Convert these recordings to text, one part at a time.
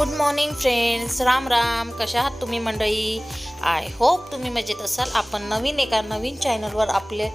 Good morning friends Ram Ram. कशा आहात तुम्ही मंडळी? आय होप तुम्ही मजेत असाल. आपण नवीन एका नवीन चॅनलवर आपले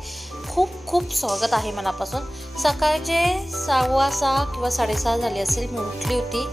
खूप खूप स्वागत आहे मनापासून. सकाळचे सहावा सहा किंवा साडेसहा झाले असेल. मी उठली होती.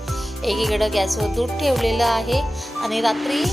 एकीकडं गॅसवर दूध ठेवलेलं आहे आणि रात्री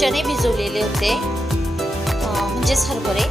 चणे भिजवलेले होते. म्हणजेच हरभरे.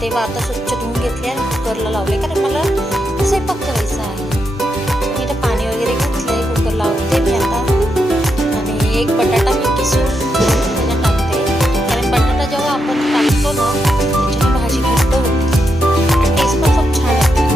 ते आता स्वच्छ धुवून घेतले आणि कुकरला लावले. कारण मला स्वयंपाक करायचा एक बटाटा मी किसून त्याच्यात टाकते. कारण बटाटा जेव्हा आपण टाकतो ना त्याच्याने भाजी घट्ट होते. टेस्ट पण खूप छान येते.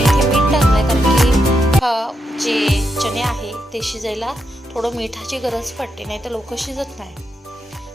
इथे मीठ टाकलंय कारण की हा जे चणे आहे ते शिजायला थोडं मिठाची गरज पडते नाही तर लोक शिजत नाही.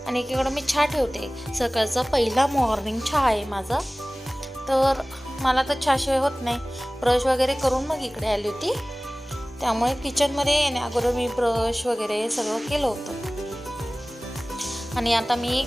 आणि एकीकडं मी चहा ठेवते. सकाळचा पहिला मॉर्निंग चहा आहे माझा. तर मला तर चहाशिवाय होत नाही. ब्रश वगैरे करून मग इकडे आली होती. त्यामुळे किचनमध्ये येण्या अगोदर मी ब्रश वगैरे सगळं केलं होतं. आणि आता मी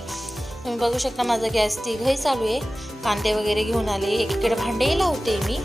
तुम्ही बघू शकता माझं गॅस तिघही चालू आहे. कांदे वगैरे घेऊन आले. एकीकडे भांडेही लावते मी.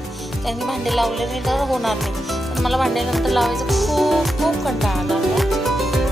कारण की भांडे लावल्याने तर होणार नाही. पण मला भांड्यानंतर लावायचं खूप खूप कंटाळा आला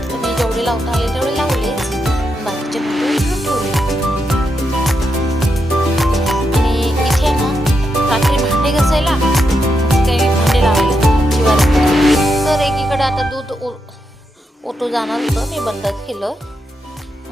तर मी जेवढे लावता आले तेवढे लावलेच आता दूध ओ ओतू जाणार होतं. मी बंद केलं.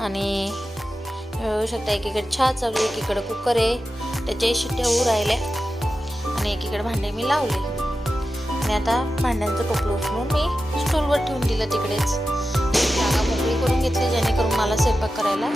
आणि मिळू शकता एकीकडे छा चालू आहे एकीकडे कुकर आहे. त्याच्याही शिट्ट्या होऊ राहिल्या आणि एकीकडे भांडे मी लावले. आणि आता भांड्यांचं टोपलं उचलून मी स्टूलवर ठेवून दिलं तिकडेच. जागा मोकळी करून घेतली जेणेकरून मला स्वयंपाक करायला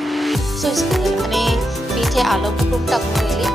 सोयीस्कर आणि मी इथे आलं कुटून टाकून गेली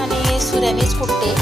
आणि सूर्यानेच कुठते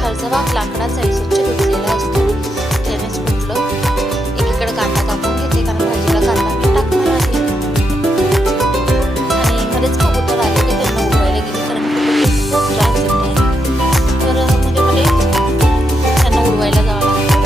खालचा भाग लाकडाचा आहे स्वच्छ धुतलेला असतो. त्यानेच कुठलं इकडं कांदा कापून घेते कारण भाजीला कांदा मी टाकणार आहे आणि मध्येच कबूतर आले की त्यांना उडवायला गेले कारण खूप त्रास देते तर म्हणजे मध्ये त्यांना उडवायला जावं लागतं.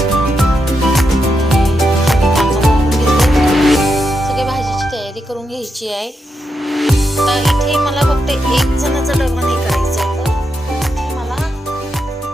सगळी भाजीची तयारी करून घ्यायची आहे. तर इथे मला फक्त एक जणाचा डबा नाही करायचा आहे. मला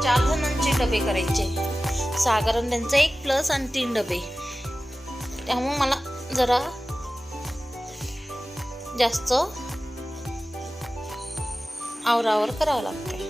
चार जणांचे डबे करायचे साधारण त्यांचा एक प्लस आणि तीन डबे. त्यामुळे मला जरा जास्त आवरावर करावं लागते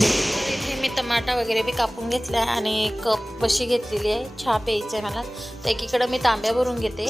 तर इथे मी टमाटा वगैरे बी कापून घेतला आहे आणि कप बशी घेतलेली आहे. चहा प्यायचं आहे मला. तर एकीकडं मी तांब्या भरून घेते.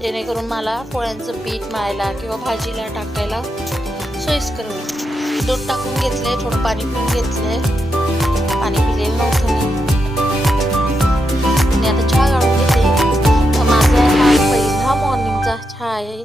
जेणेकरून मला पोळ्यांचं पीठ मळायला किंवा भाजीला टाकायला सोयीस्कर होईल. दूध टाकून घेतलं आहे थोडं पाणी पिऊन घेतले पाणी पिलेलं नव्हतं मी. आणि आता चहा गाळून घेते तर माझा हा पहिला मॉर्निंगचा चहा आहे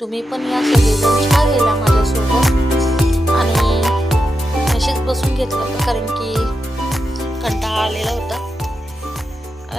तुम्ही पण या सगळेजण चहा घ्यायला माझ्यासोबत आणि असेच बसून घेतलं होतं कारण की कंटाळा आलेला होता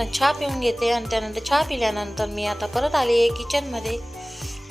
चहा पिऊन घेते आणि त्यानंतर चहा पिल्यानंतर मी आता परत आले आहे किचनमध्ये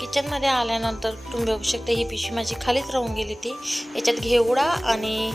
किचनमध्ये आल्यानंतर तुम्ही बघू शकता ही पिशवी माझी खालीच राहून गेली ती याच्यात घेवडा आणि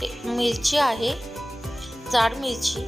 ते मिरची आहे जाड मिरची.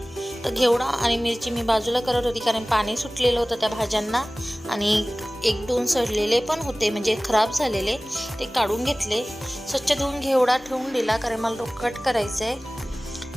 तर घेवडा आणि मिरची मी बाजूला करत होती कारण पाणी सुटलेलं होतं त्या भाज्यांना आणि एक दोन सडलेले पण होते म्हणजे खराब झालेले. ते काढून घेतले. स्वच्छ धुवून घेवडा ठेवून दिला कारण मला कट करायचं आहे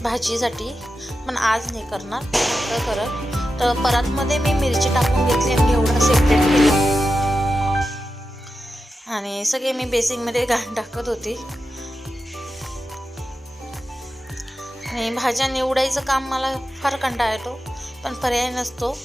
भाजीसाठी. पण आज नाही करणार तर करत. तर परातमध्ये मी मिरची टाकून घेतली आणि घेवडा सेपरेट केला. आणि सगळे मी बेसिंगमध्ये घाण टाकत होती. आणि भाज्या निवडायचं काम मला फार कंटाळा येतो पण पर्याय नसतो.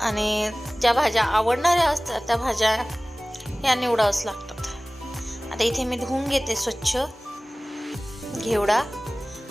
आणि ज्या भाज्या आवडणाऱ्या असतात त्या भाज्या या निवडावंच लागतात. आता इथे मी धुवून घेते स्वच्छ घेवडा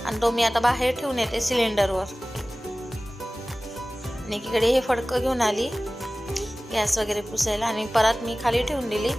आणि तो मी आता बाहेर ठेवून येते सिलेंडरवर. आणि एकीकडे हे फडकं घेऊन आली गॅस वगैरे पुसायला आणि परत मी खाली ठेवून दिली.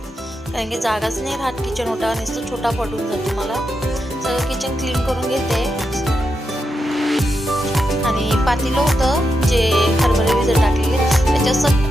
कारण की जागाच नाही राहत किचन ओटा नुसतं छोटा पडून जातो मला. सगळं किचन क्लीन करून घेते. पातेलं होतं जे हरभरे भिजत टाकलेले. त्याच्यात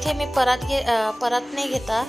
इथे मी परात घे परात नाही घेता.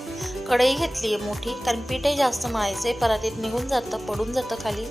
कढई घेतली आहे मोठी कारण पीठही जास्त मळायचं आहे. परातीत निघून जातं पडून जातं खाली.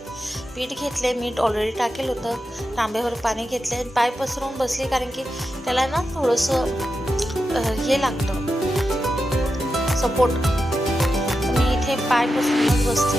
पीठ घेतले मीठ ऑलरेडी टाकेल होतं. तांब्यावर पाणी घेतले आणि पाय पसरवून बसले कारण की त्याला ना थोडंसं हे लागतं. सपोर्ट. मी इथे पाय पसरूनच बसते.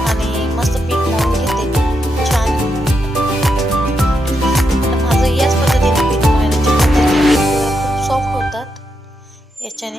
आणि मस्त पीठ मळून घेते. छान. माझं याच पद्धतीने याच्याने.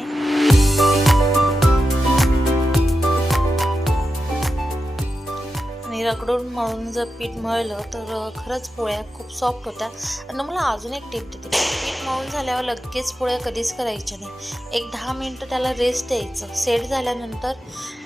आणि रगडून मळून जर पीठ मळलं तर खरंच पोळ्या खूप सॉफ्ट होत्या. आणि मला अजून एक टिप देते. पीठ मळून झाल्यावर लगेच पोळ्या कधीच करायच्या नाही. एक दहा मिनटं त्याला रेस्ट द्यायचं. सेट झाल्यानंतर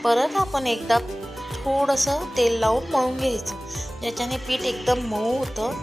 परत आपण एकदा थोडंसं तेल लावून मळून घ्यायचं. ज्याच्याने पीठ एकदम मऊ होतं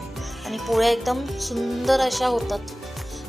आणि पोळ्या एकदम सुंदर अशा होतात.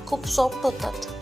खूप सॉफ्ट होतात.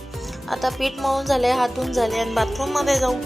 आता पीठ मळून झाले हातून झाले आणि बाथरूममध्ये जाऊन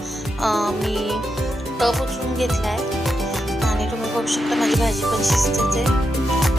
मी टप उचलून घेतला आहे आणि तुम्ही बघू शकता माझी भाजी पण शिजतेच आहे.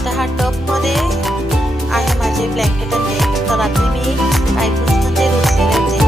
तर हा टपमध्ये आहे माझे ब्लँकेट आणि ते. तर रात्री मी काही ते धुतलेले होते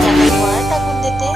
त्याला वळा टाकून देते.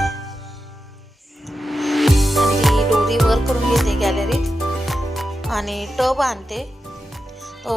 आणि डोरी वर करून घेते गॅलरीत आणि टब आणते. तो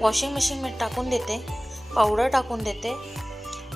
वॉशिंग मशीनमध्ये टाकून देते. पावडर टाकून देते.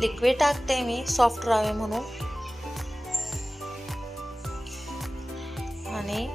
लिक्विड टाकते मी सॉफ्ट राहावे म्हणून. आणि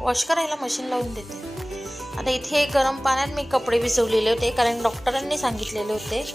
वॉश करायला मशीन लावून देते. आता इथे गरम पाण्यात मी कपडे भिजवलेले होते कारण डॉक्टरांनी सांगितलेले होते.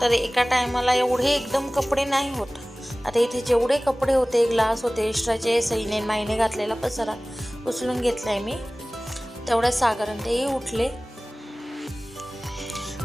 तर एका टायमाला एवढे एकदम कपडे नाही होत. आता इथे जेवढे कपडे होते ग्लास होते एक्स्ट्राचे सईने मायने घातलेला पसरा उचलून घेतला आहे मी तेवढ्या साधारण तेही उठले.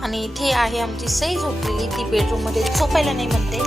आणि इथे आहे आमची सई झोपलेली. ती बेडरूममध्ये झोपायला नाही म्हणते.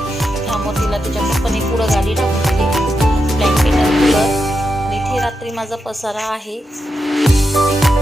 त्यामुळे तिला तिच्या पप्पाने पुढं गाडी टाकून दिली ब्लँकेट आणि इथे रात्री माझा पसारा आहे.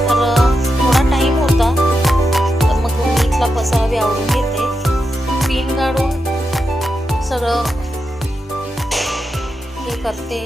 तर थोडा टाईम होता. तर मग मी इथला पसारा बी आवडून घेते. पिन काढून सगळं हे करते.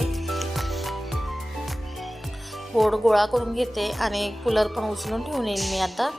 गोड गोळा करून घेते. आणि कूलर पण उचलून ठेवून येईल मी आता.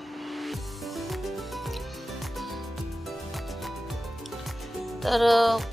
तर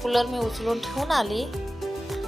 कूलर मी उचलून ठेवून आली.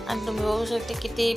आणि तुम्ही बघू शकते किती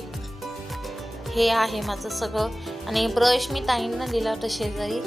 हे आहे माझं सगळं. आणि ब्रश मी ताईंना दिला होता शेजारी.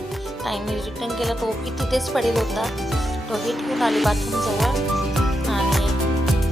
ताईंनी रिटर्न केला तो बी तिथेच पडेल होता. तोही ठेवून आली बाथरूमजवळ आणि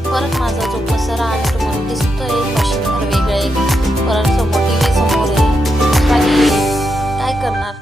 परत माझा जो पसरा आहे तो मला दिसतोय. मशीनवर वेगळे परत समोर टी व्ही समोर आहे. काही काय करणार?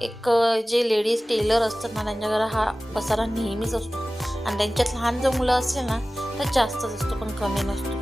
एक जे लेडीज टेलर असतात ना त्यांच्या घरात हा पसारा नेहमीच असतो. आणि त्यांच्यात लहान जर मुलं असेल ना तर जास्तच असतो पण कमी नसतो.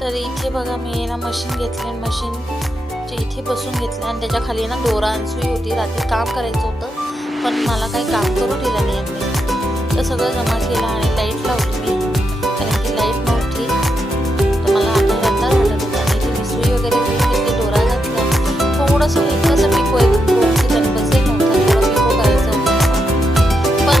तर इथे बघा मी ना मशीन घेतली आणि मशीनच्या इथे बसून घेतलं आणि त्याच्याखाली ना दोरा सुई होती. रात्री काम करायचं होतं पण मला काही काम करू दिलं नाही तर सगळं जमा केलं आणि लाइट लावली मी.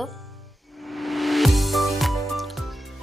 लागलं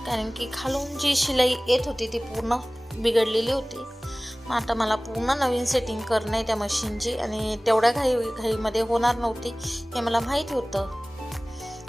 कारण की खालून जी शिलाई येत होती ती पूर्ण बिघडलेली होती. मग आता मला पूर्ण नवीन सेटिंग करणं आहे त्या मशीनची आणि तेवढ्या घाई घाईमध्ये होणार नव्हती हे मला माहीत होतं.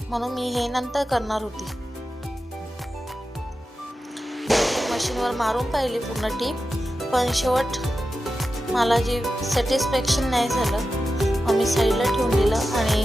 म्हणून मी हे नंतर करणार होती. मशीनवर मारून पाहिली पूर्ण टीप पण शेवट मला जे सॅटिस्फॅक्शन नाही झालं मग मी साईडला ठेवून दिलं आणि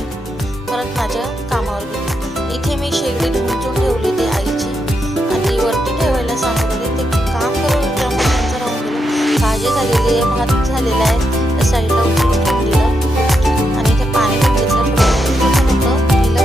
परत माझ्या कामावर इथे मी शेगडी धुंचून ठेवली ती आईची. आणि ती वरती ठेवायला सांगितले ते काम करून त्यामुळे त्यांचं राहून गेलं. भाजी झालेली आहे भात झालेला आहे त्या साईडला उचलून ठेवून दिलं आणि ते पाणी घेतलं पिलं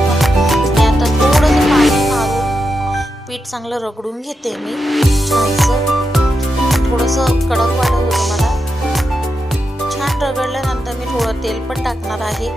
पण आता थोडंसं पाणी मारून पीठ चांगलं रगडून घेते मी छानसं. थोडंसं कडक वाढवलं होतं मला. छान रगडल्यानंतर मी थोडं तेल पण टाकणार आहे.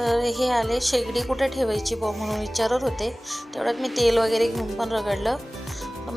तर हे आले. शेगडी कुठे ठेवायची बॉ म्हणून विचारत होते. तेवढ्यात मी तेल वगैरे घेऊन पण रगडलं.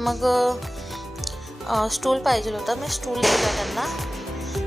मग स्टूल पाहिजे होता. मी स्टूल दिला त्यांना.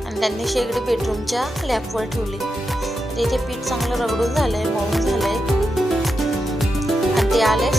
आणि त्यांनी शेगडी बेडरूमच्या लॅपवर ठेवली. तर इथे पीठ चांगलं रगडून झालं आहे मऊन झालं आहे आणि ते आले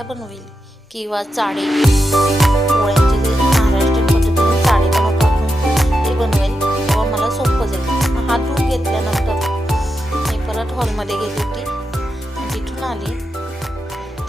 साड्या बनवेल. किंवा चाळे पोळ्यांचे जे महाराष्ट्रीयन पद्धतीने चाळे बनवतो ते बनवेल. तेव्हा मला सोपं जाईल. हात धुवून घेतल्यानंतर मी परत हॉलमध्ये गेली होती. तिथून आली.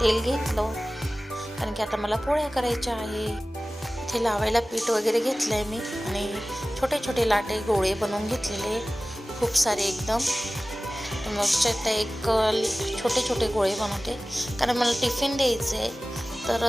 तेल घेतलं. कारण की आता मला पोळ्या करायच्या आहे. इथे लावायला पीठ वगैरे घेतलं आहे मी. आणि छोटे छोटे लाटे गोळे बनवून घेतलेले. खूप सारे एकदम. मग शकता एक छोटे छोटे गोळे बनवते. कारण मला टिफिन द्यायचं आहे तर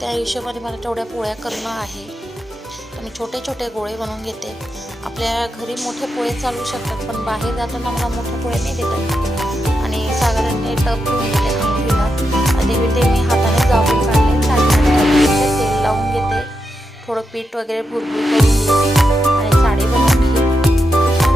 त्या हिशोबाने मला तेवढ्या पोळ्या करणं आहे. तर मी छोटे छोटे गोळे बनवून घेते. आपल्या घरी मोठे पोळे चालू शकतात पण बाहेर जाताना मला मोठे पोळे नाही देतात आणि साधारण टप घेऊन घेते आंघोळीला आणि ते मी हाताने जाऊन काढले तेल लावून घेते. थोडं पीठ वगैरे भुरभुर करून घेते. आणि साडी बनवून घेते.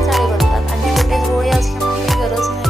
साडी बनतात. आणि छोटे गोळे असल्यामुळे काही गरज नाही.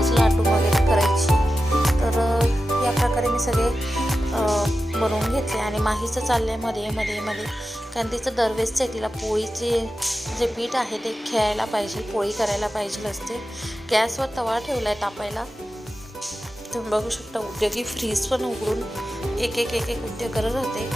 बाबा लाटून वगैरे करायची. तर या प्रकारे मी सगळे बनवून घेतले आणि माहीचं चाललं आहे मध्ये मध्ये मध्ये. कारण तिचं दरवेळेस आहे तिला पोळीचे जे पीठ आहे ते खेळायला पाहिजे पोळी करायला पाहिजे असते. गॅसवर तवा ठेवला आहे तापायला. तुम्ही बघू शकता उद्योगी फ्रीज पण उघडून एक एक एक एक उद्योग करत होते.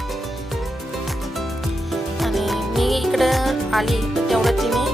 आणि मी इकडं आली तर तेवढं तिने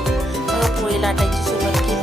पोळी लाटायची सुरुवात केली.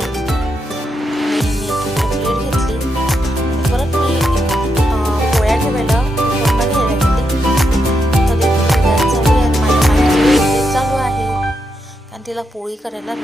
तिला पोळी करायला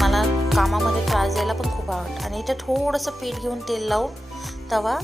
मला कामामध्ये त्रास द्यायला पण खूप आवडतं. आणि इथे थोडंसं पीठ घेऊन तेल लावून तवा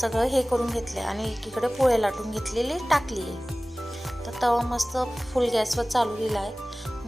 सगळं हे करून घेतले आणि एकीकडे पोळ्या लाटून घेतलेली टाकली आहे. तर तवा मस्त फुल गॅसवर चालू दिला आहे.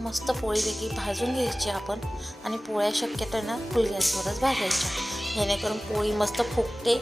मस्त पोळीपैकी भाजून घ्यायची आपण. आणि पोळ्या शक्यतो ना फुल गॅसवरच भाजायच्या. जेणेकरून पोळी मस्त फुगते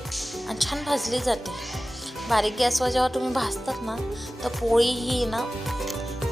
आणि छान भाजली जाते. बारीक गॅसवर जेव्हा तुम्ही भाजतात ना तर पोळी ही ना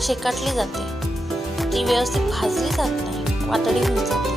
शेकाटली जाते. ती व्यवस्थित भाजली जात नाही. वातडी होऊन जाते.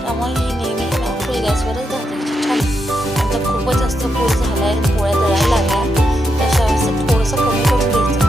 त्यामुळे ही नेहमी फुल गॅसवरच भाजायची छान. आता खूपच जास्त पोळी झाला आहे पोळ्या जळायला लागल्या. तशा वेळेस थोडंसं कमी करून पोळी दिली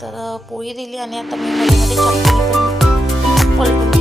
तर पोळी दिली आणि आता मी मध्ये मध्ये चटणी पण पलटून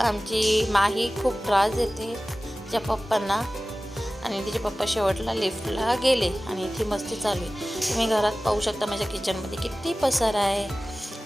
आमची माही खूप त्रास देते तिच्या पप्पांना. आणि तिचे पप्पा शेवटला लिफ्टला गेले आणि इथे मस्ती चालू आहे. तुम्ही घरात पाहू शकता माझ्या किचनमध्ये किती पसार आहे.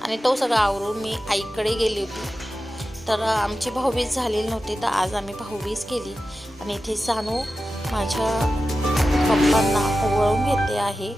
आणि तो सगळा आवरून मी आईकडे गेली होती. तर आमची भाऊबीज झालेली नव्हती तर आज आम्ही भाऊबीज केली. आणि इथे सानू माझ्या पप्पांना ओवळून घेते आहे.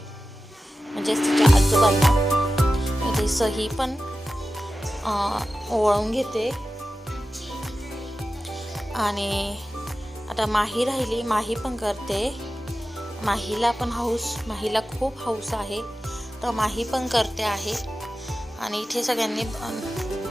म्हणजेच तिच्या आजोबांना. इथे सही पण ओवळून घेते. आणि आता माही राहिली माही पण करते. माहीला पण हाऊस माहीला खूप हाऊस आहे. तर माही पण करते आहे. आणि इथे सगळ्यांनी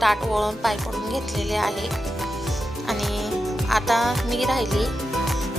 ताट वळून पाय पडून घेतलेले आहे. आणि आता मी राहिली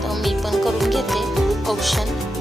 तर मी पण करून घेते औषण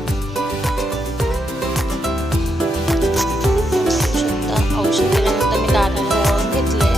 औषध केल्यानंतर मी दादाला वळून घेतले.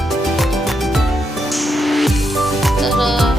तर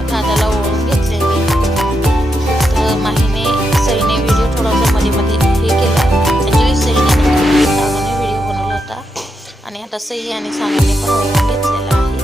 आणि आणि सांगणे पण ओळून घेतलेला आहे.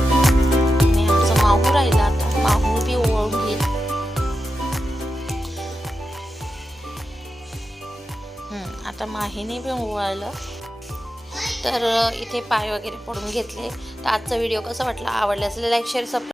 आणि आमचं माहू राहिला आता. माहू बी ओळून घेईल. आता माहीने बी ओवाळलं तर इथे पाय वगैरे पडून घेतले. तर आजचा व्हिडिओ कसा वाटला? आवडला असेल लाईक शेअर सब